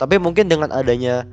tapi mungkin dengan adanya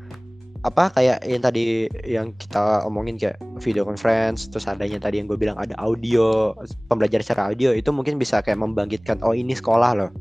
apa kayak yang tadi yang kita omongin kayak video conference terus adanya tadi yang gue bilang ada audio pembelajaran secara audio itu mungkin bisa kayak membangkitkan oh ini sekolah loh.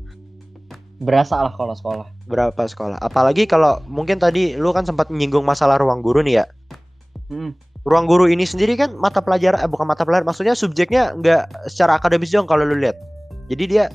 Berasa lah kalau sekolah. Berapa sekolah? Apalagi kalau mungkin tadi lu kan sempat menyinggung masalah ruang guru nih ya. Hmm. ruang guru ini sendiri kan mata pelajaran eh bukan mata pelajaran maksudnya subjeknya nggak secara akademis dong kalau lu lihat. Jadi dia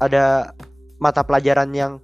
ada mata pelajaran yang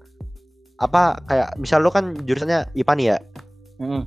apa kayak misal lu kan jurusannya IPA nih ya Hmm.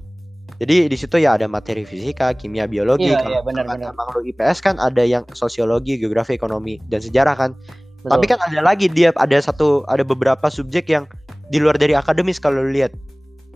Jadi di situ ya ada materi fisika, kimia, biologi. Iya, Kalau iya, benar, benar. Emang lu IPS kan ada yang sosiologi, geografi, ekonomi dan sejarah kan. Betul. Tapi kan ada lagi dia ada satu ada beberapa subjek yang di luar dari akademis kalau lu lihat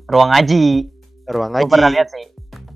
ruang ngaji ruang gue ngaji. pernah lihat sih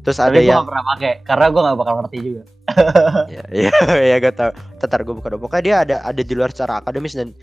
Terus ada tapi gue yang gak pernah pakai karena gue gak bakal ngerti juga ya ya, ya gak tau. Tetar gue buka dong. Pokoknya dia ada ada di luar secara akademis dan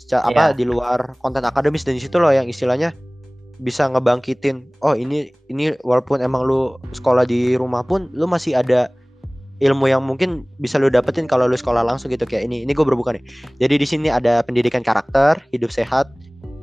secara apa Iya. di luar konten akademis. Dan di situ loh yang istilahnya bisa ngebangkitin oh ini ini walaupun emang lu sekolah di rumah pun lu masih ada ilmu yang mungkin bisa lu dapetin kalau lu sekolah langsung gitu. Kayak ini ini gue berbuka nih. Jadi di sini ada pendidikan karakter hidup sehat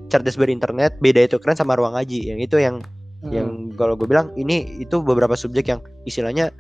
cerdas berinternet beda itu keren sama ruang ngaji. Yang itu yang Hmm. yang kalau gue bilang ini itu beberapa subjek yang istilahnya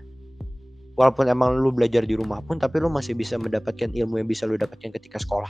walaupun emang lu belajar di rumah pun tapi lu masih bisa mendapatkan ilmu yang bisa lu dapatkan ketika sekolah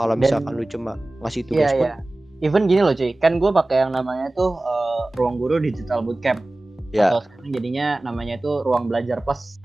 kalau Dan- misalkan lu cuma ngasih Iya tugas pun iya. Even gini loh cuy, kan gue pakai yang namanya tuh eh, ruang guru digital bootcamp. ya Atau sekarang jadinya namanya itu ruang belajar plus.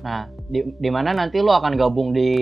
Nah, di, di mana nanti lo akan gabung di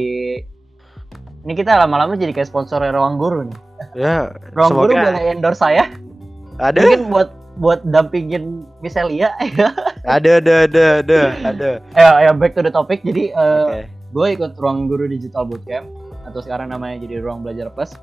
ini kita lama-lama jadi kayak sponsor ruang guru nih. ya Ruang guru semoga boleh endorse saya. ada Mungkin buat buat dampingin Miselia. ada ada ada ada ada ya, ya back to the topic. Jadi eh, oke gue ikut ruang guru digital bootcamp atau sekarang namanya jadi ruang belajar plus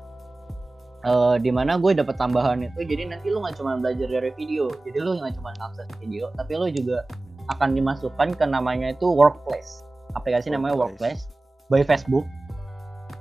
Eh di mana gue dapat tambahan itu jadi nanti lu nggak cuma belajar dari video jadi lu nggak cuma akses video tapi lu juga akan dimasukkan ke namanya itu workplace. Aplikasi namanya Workplace. by Facebook.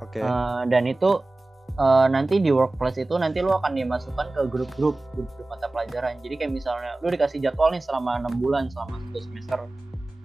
Oke. Eh, dan itu eh, nanti di workplace itu nanti lu akan dimasukkan ke grup-grup grup-grup mata pelajaran. Jadi kayak misalnya lu dikasih jadwal nih selama enam bulan selama satu semester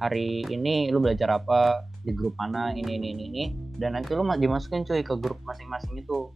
hari ini lu belajar apa di grup mana ini ini ini, ini. dan nanti lu ma- dimasukin cuy ke grup masing-masing itu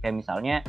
kayak misalnya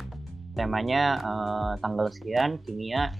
temanya eh, tanggal sekian kimia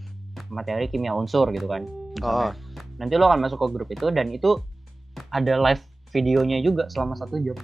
materi kimia unsur gitu kan oh nanti lu akan masuk ke grup itu dan itu ada live videonya juga selama satu jam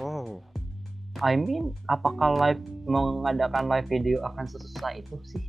oh I mean, apakah live mengadakan live video akan sesusah itu sih?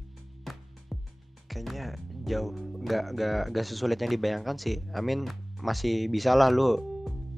kayaknya jauh nggak nggak nggak sesulit yang dibayangkan sih Amin masih bisa lah lu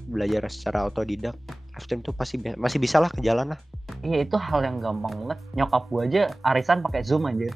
belajar secara otodidak After itu pasti masih bisa lah ke jalan lah Iya itu hal yang gampang banget. Nyokap gua aja arisan pakai zoom aja.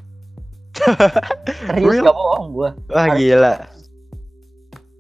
Serius gak bohong gua. wah Hari- gila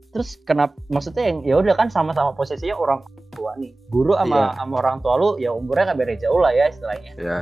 Terus kenapa? Maksudnya yang ya udah kan sama-sama posisinya orang tua nih. Guru sama Iya. sama orang tua lu ya umurnya nggak beda jauh lah ya istilahnya. ya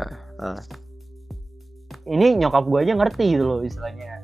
Ini nyokap gua aja ngerti gitu loh istilahnya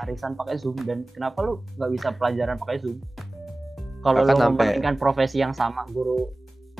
arisan pakai zoom dan kenapa lu nggak bisa pelajaran pakai zoom? Kalau lu membandingkan profesi yang sama guru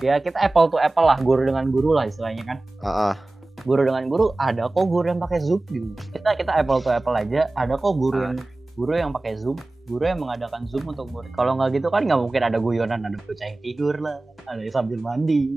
ya kita apple to apple lah guru dengan guru lah istilahnya kan. ah ah. guru dengan guru ada kok guru yang pakai zoom gitu kita kita apple to apple aja ada kok guru Ah. yang guru yang pakai zoom guru yang mengadakan zoom untuk murid kalau nggak gitu kan nggak mungkin ada guyonan ada bocah yang tidur lah ada yang sambil mandi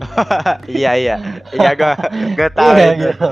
iya iya iya gua tahu Iya, itu gitu.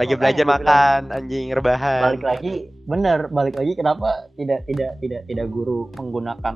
Lagi belajar makan anjing rebahan. Balik lagi bener balik lagi kenapa tidak tidak tidak tidak guru menggunakan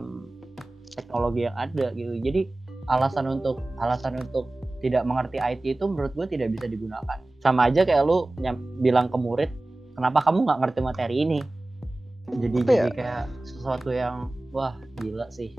teknologi yang ada gitu. Jadi alasan untuk alasan untuk tidak mengerti IT itu menurut gue tidak bisa digunakan. Sama aja kayak lu bilang ke murid kenapa kamu nggak ngerti materi ini? Jadi Apa jadi ya? kayak sesuatu yang wah gila sih.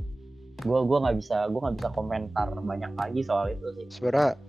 Gue gua nggak bisa gue nggak bisa komentar banyak lagi soal itu sih. Sebenarnya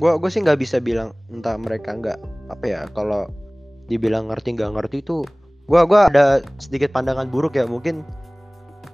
gue gue sih nggak bisa bilang entah mereka nggak apa ya kalau dibilang ngerti nggak ngerti itu gue gua ada sedikit pandangan buruk ya. Mungkin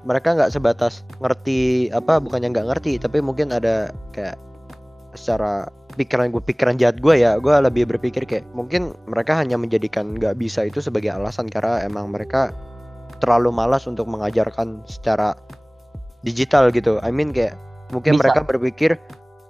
mereka nggak sebatas ngerti apa bukannya nggak ngerti tapi mungkin ada kayak secara pikiran gue pikiran jahat gue ya. Gue lebih berpikir kayak mungkin mereka hanya menjadikan nggak bisa itu sebagai alasan karena emang mereka terlalu malas untuk mengajarkan secara digital gitu. I mean kayak mungkin Bisa. mereka berpikir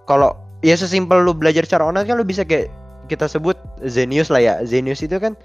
kalau ya sesimpel lu belajar secara online kan lu bisa kayak kita sebut Zenius lah ya. Zenius itu kan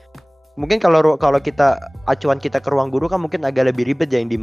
mungkin kalau kalau kita acuan kita ke ruang guru kan mungkin agak lebih ribet ya yang di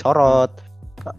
sorot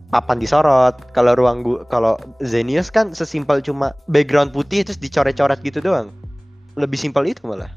papan disorot. Kalau ruang gu kalau Zenius kan sesimpel cuma background putih terus dicoret-coret gitu doang. Lebih simpel itu malah.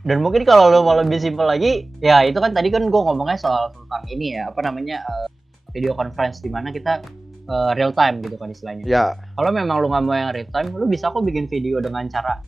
Dan mungkin kalau lo mau lebih simpel lagi ya itu kan tadi kan gue ngomongnya soal tentang ini ya apa namanya eh, video conference di mana kita eh, real time gitu kan istilahnya. Ya. Kalau memang lu nggak mau yang real time lu bisa kok bikin video dengan cara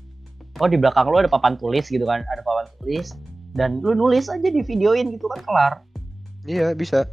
oh di belakang lu ada papan tulis gitu kan ada papan tulis dan lu nulis aja di videoin gitu kan kelar. Iya bisa.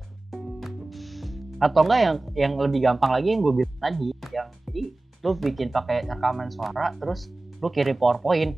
Atau enggak yang yang lebih gampang lagi yang gue bilang tadi yang jadi lu bikin pakai rekaman suara terus lu kirim powerpoint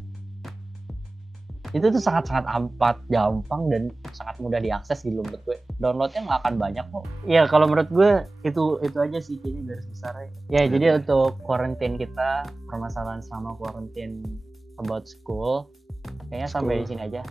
itu tuh sangat sangat amat gampang dan sangat mudah diakses gitu menurut gue. Downloadnya nggak akan banyak kok. Ya kalau menurut gue itu itu aja sih kayaknya garis besarnya ya. Jadi untuk quarantine kita permasalahan selama quarantine about school kayaknya sampai di School. sini aja.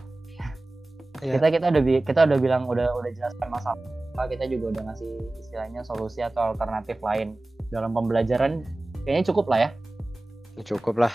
Iya. kita kita udah kita udah bilang udah udah jelaskan masalah. Kita juga udah ngasih istilahnya solusi atau alternatif lain dalam pembelajaran. Kayaknya cukup lah ya. Cukup lah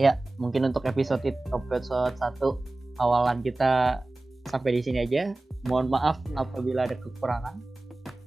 ya mungkin untuk episode episode satu awalan kita sampai di sini aja. Mohon maaf apabila ada kekurangan.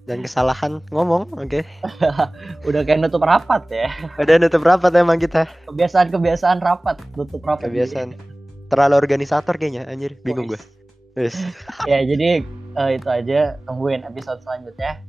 Dan kesalahan ngomong oke. Udah kayak nutup rapat ya. Udah nutup rapat emang kita. Kebiasaan kebiasaan rapat nutup rapat. Kebiasaan. Terlalu organisator kayaknya anjir. Bingung gue Wis. ya jadi eh, itu aja. Tungguin episode selanjutnya.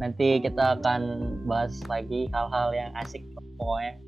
Nanti kita akan bahas lagi hal-hal yang asik pokoknya.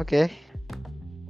Oke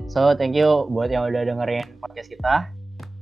so thank you buat yang udah dengerin podcast kita.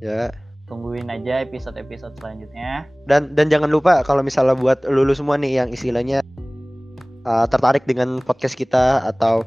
Ya. Tungguin aja episode-episode selanjutnya. Dan dan jangan lupa kalau misalnya buat lulu semua nih yang istilahnya uh, tertarik dengan podcast kita atau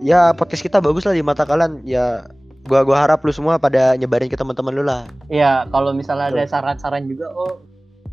ya podcast kita bagus lah di mata kalian. Ya gua gua harap lu semua pada nyebarin ke teman-teman lu lah. Ya kalau misalnya ada saran-saran juga oh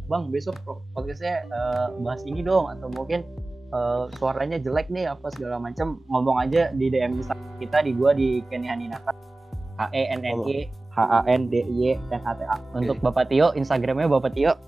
bang besok podcastnya eh, bahas ini dong. Atau mungkin eh, suaranya jelek nih apa segala macam ngomong aja di DM Instagram kita di gua di Kenny Haninata. H E N N I H A N D Y N A T A. Untuk Bapak Tio Instagramnya Bapak Tio?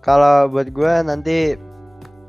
Kalau buat gua nanti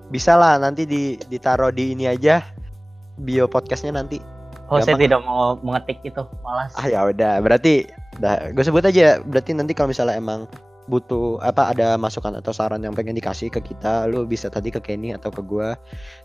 bisa lah nanti di ditaruh di ini aja bio podcastnya nanti. Oh saya Gampang. tidak mau mengetik itu malas. Ah ya udah berarti dah gue sebut aja berarti nanti kalau misalnya emang butuh apa ada masukan atau saran yang pengen dikasih ke kita lu bisa tadi ke Kenny atau ke gua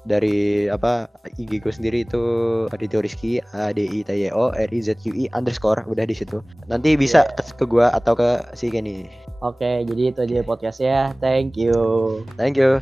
dari apa IG gue sendiri itu Adityo Rizky A D I T Y O R I Z U I underscore udah di situ. Nanti bisa ke, ke gua atau ke si Kenny. Oke jadi itu aja podcastnya. Thank you. Thank you.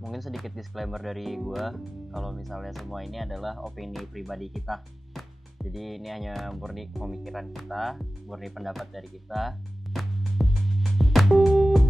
Mungkin sedikit disclaimer dari gua kalau misalnya semua ini adalah opini pribadi kita. Jadi ini hanya murni pemikiran kita murni pendapat dari kita Thank you.